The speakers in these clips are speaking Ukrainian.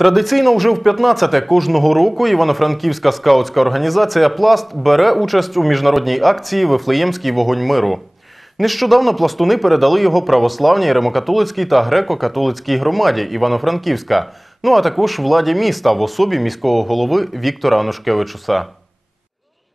Традиційно вже в 15-те кожного року Івано-Франківська скаутська організація Пласт бере участь у міжнародній акції Вифлеємський вогонь миру. Нещодавно пластуни передали його православній римокатолицькій та греко-католицькій громаді Івано-Франківська, ну а також владі міста в особі міського голови Віктора Анушкевичуса.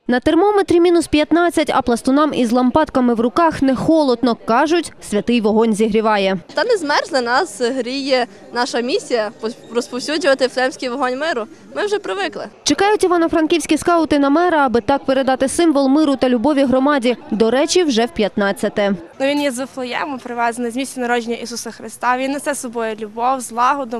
На термометрі мінус 15, а пластунам із лампадками в руках не холодно. Кажуть, святий вогонь зігріває. Та не змерзли нас, гріє наша місія розповсюджувати флемський вогонь миру. Ми вже привикли. Чекають івано-франківські скаути на мера, аби так передати символ миру та любові громаді. До речі, вже в 15-те. Ну, він є з Вифлеєму, привезений з місця народження Ісуса Христа. Він несе з собою любов, злагоду,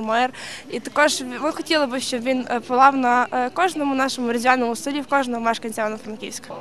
мир. І також ми хотіли б, щоб він е, палав на е, кожному нашому різдвяному столі, в кожного мешканця Івано-Франківська.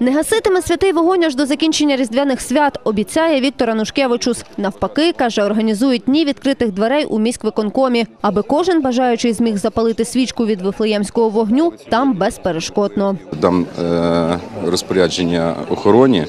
Не гаситиме святий вогонь аж до закінчення різдвяних свят, обіцяє Віктор Анушкевичус. Навпаки, каже, організують дні відкритих дверей у міськвиконкомі, аби кожен бажаючий зміг запалити свічку від вифлеємського вогню там безперешкодно. дам е, розпорядження охороні,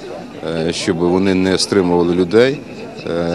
е, щоб вони не стримували людей,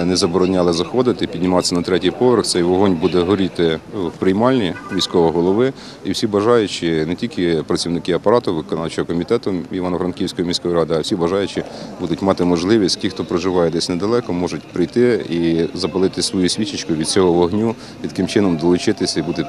не забороняли заходити, підніматися на третій поверх. Цей вогонь буде горіти в приймальні військового голови. І всі бажаючі, не тільки працівники апарату виконавчого комітету Івано-Франківської міської ради, а всі бажаючі будуть мати можливість, ті, хто проживає десь недалеко, можуть прийти і запалити свою свічечку від цього вогню, і таким чином долучитися і бути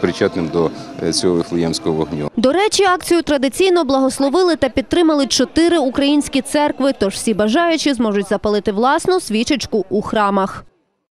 причетним до е, цього вифлеємського вогню. До речі, акцію традиційно благословили та підтримали чотири українські церкви, тож всі бажаючі зможуть запалити власну свічечку у храмах.